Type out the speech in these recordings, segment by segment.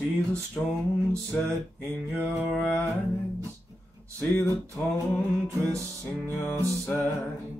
See the storm set in your eyes. See the thorn twist in your side.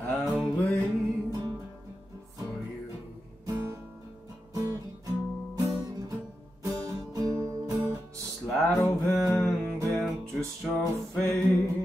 I'll wait for you. Slide of hand and twist your fate.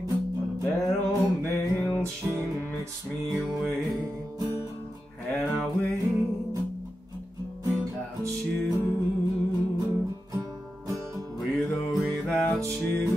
Without you.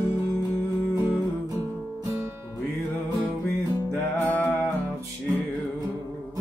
With or without you.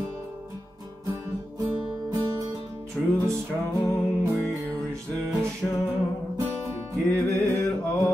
Through the storm, we reach the shore. You give it all,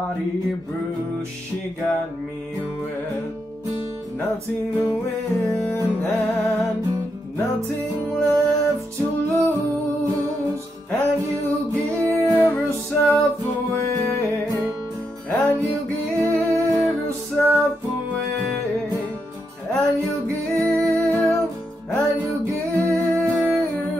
body bruised, she got me wet nothing to win and nothing